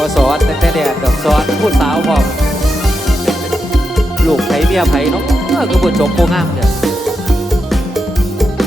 ก็สอนแต่แต่แดดดอกสอนผู้สาวพร้อมลูกไผเมียไผเนาะก็บ่จบโคงามเนี่ย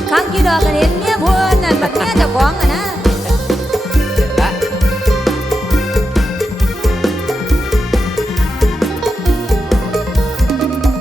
ข้างกี่ดอกกันเห็นเมียเพื่อนนั่นบัดเมียเจ้าของอะนะเห็นละ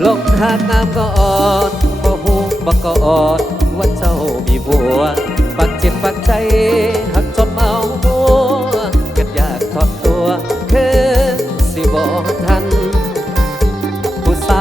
ลงทางน้ำก็อ่อนบ่ฮู้บ่ก็อ่อนว่าเจ้ามีผัวปักจิตปักใจหักจนเมามัว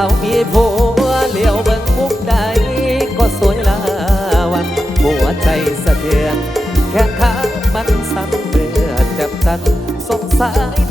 าวมีผัวเลี้ยวเบิ่งมุกใดก็สวยลาวันหัวใจสะเทือน แค่ขามันสั่นเมื่อจับตันสงสาย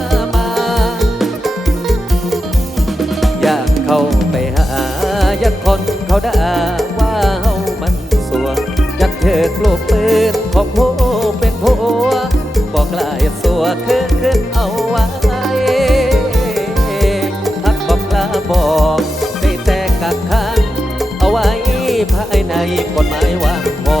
กฎหมายวางมอ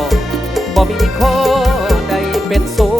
บ่มีข้อใดเป็นสู้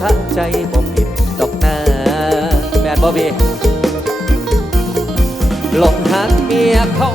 ทาใจบ่ผิดดอกนาแม่นบ่พี่หลงหักเมียเขา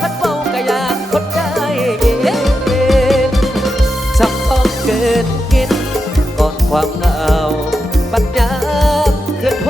คัดเบากะยากคนได้จำต้องเกิดกินก่อนความเหงาปัญญาเกิดโท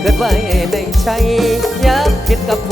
เกิดไว้ในใจยากคิดกับผ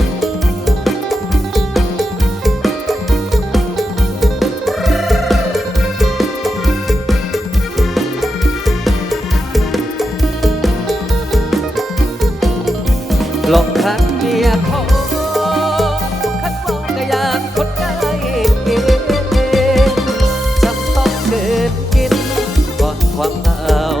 ความหนาว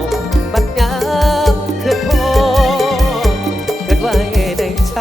ปัญญาคือโทเกิดไว้ในใจ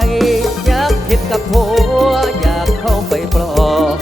อยากคิดกับผัวอยากเข้าไปปลอบ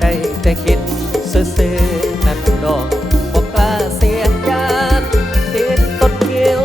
ได้แต่คิดซื่อๆนั่นดอกบอกกล้าเสียยานติดต้นเกี่ยว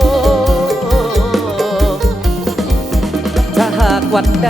ถ้าหากวันใด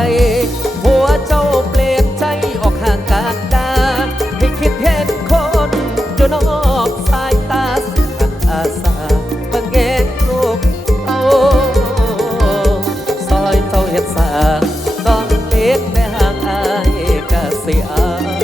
เฮ็ดสร้างต้องเป็นแม่ห่างอายกะสิเอ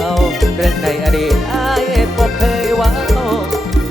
าเรื่องในอดีตอายบ่เคยว่า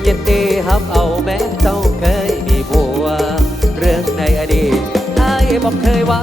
ยินดีรับเอาแม้เจ้าเคยมีผัว เรื่องในอดีตอายบอกเคยว่า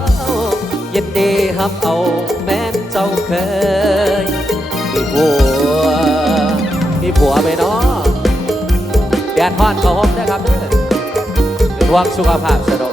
ยินดีฮับเอาแม้เจ้าเคยมีผัวมีผัวไปเนาะแดดฮอดเขาหอมนะครับเด้อเป็นห่วงสุขภาพสะดวก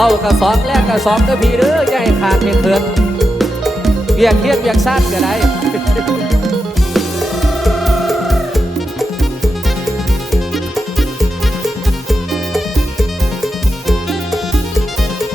ร้ากับสองแรกกับสองก็พี่เด้ออย่าให้ขาดเหตุเถิดเบียกเทียดเบียกสั้นก็ได้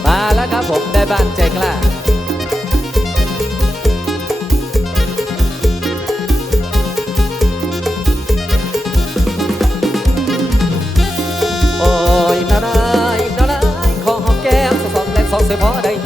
มาแล้วครับผมได้บ้านเจกล้า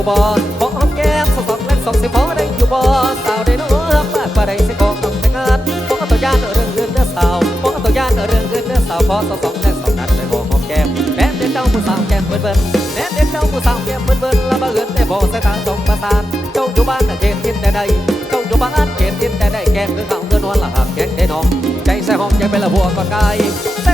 อู่บ่ขอหอมแก้มสองสองและสองสิพอได้อยู่บ่สาวได้น้องมากกว่าได้สิขอคำแต่งงานพอตัวยานเรื่องเงินเด้อสาวพอตัวยานเรื่องเงินเด้อสาวพอสอสองและสองนัดได้บ่หอมแก้มแม่เด็กเจ้าผู้สาวแก้มเบิ่นเบิ่นแม่เด็กเจ้าผู้สาวแก้มเบิ่นเบิ่นละบ่เอิญนได้บ่สายตาตรงประสานเจ้าอยู่บ้านเกมกินแต่ใดเจ้าอยู่บ้านเกมกินแต่ใดแก้มคือเขาเงินนวลละหักแก้มได้น้องใจใส่ห้องใจเป็นละบัวก่อนกายใส่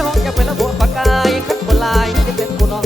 ห้องใจเป็นละบัวก่อนกายขึ้นบนลายที่เป็นกูน้อง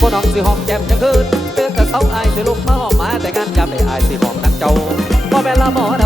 กูน้องสิห้องแก้มยังคืน กระเขาอายช่วลงมาหอมมาแต่งานจำเลยอายสิหอกนักเจ้าพอม่ละหมอ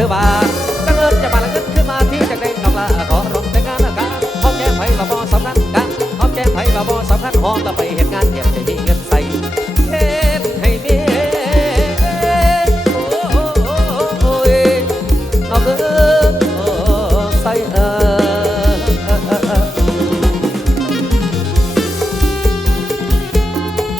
thứ ba.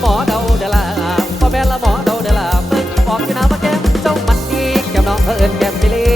หมอเดาเดลาพ่อแม่ละหมอเดาเดลามึงออกที่น้ำมาแก้มเจ้ามันดีแก้มน้องเพิ่นแก้มจิลี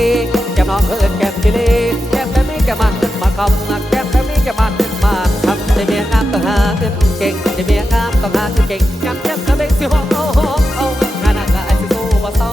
แก้มน้องเพิ่นแก้มจิลีแก้มแบบนี้แก้มมัขึ้นมาคำนักแก้มแบบนี้แก้มมัขึ้นมาทำในเมียงามต้องหาขึ้นเก่งในเมียงามต้องหาขึ้นเก่งงานแก้มจะเลสิห้องเอาห้องเอางานหนักอายสิสู้ว่เศร้า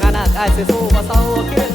งานหนักอายสู้ว่เศร้าคิด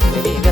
get.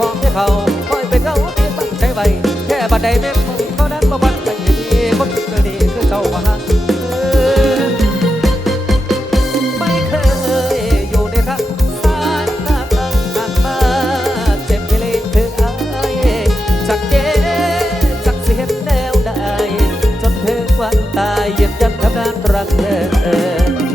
พองให้เขาคอยเป็นเขาที่ตั้งใจไว้แค่บัดใดไ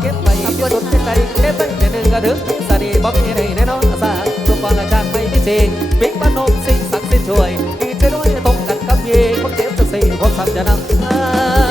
เก็บไปสุดใจเก็บไปใงแต่หนึ่งกระดึงสดีบ่มีในแน่นอนสาตัวฟังอาจารย์ไม่พิเศษมิกบ้นนสิสักสิช่วยดีใจด้วยตรงกันกับเย่พวกเจ็บจะสี่พวกทำจะนำ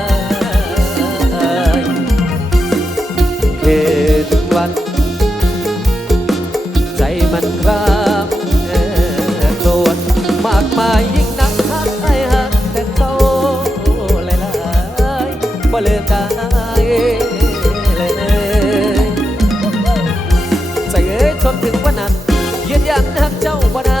I don't wanna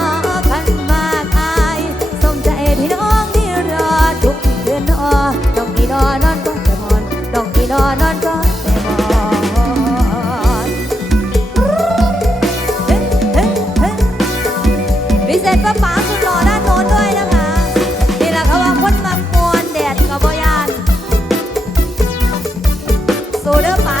สู้เด้อป้า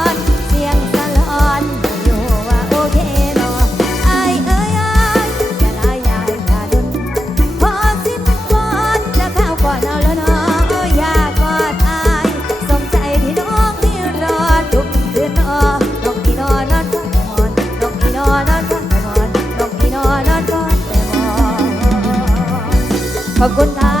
我管他。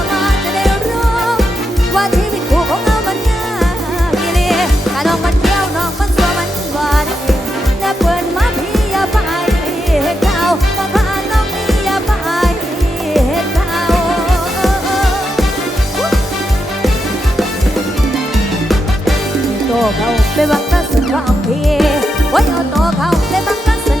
ตัวเขาไปบังคับสันว่าอำเภอไว้เอาตัเขาไปบังคับสัน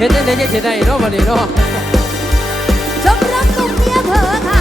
ได้เนาะบัดนี้เนาะชมรมตุ้มเมียเผลอค่ะ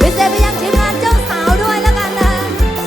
พิเศษไปยังทีมงานเจ้าสาวด้วยแล้วกันนะ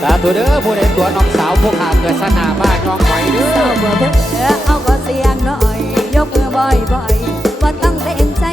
สาธุเด้อผู้ใดตัวน้องสาวผู้ขาเกิดสนาบ้านน้องหอยเด้อเศร้าเมื่อเธอเอาก็เสียงหน่อย ยกมือบ่อยๆว่าต้องเต็มใจ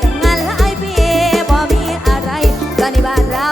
แต่งงานหลายปีบ่มีอะไรตอนนี้บ้านรับ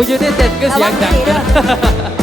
ผู้อยู่ในเต็ดก็เสียงดังระวังดีเด้อ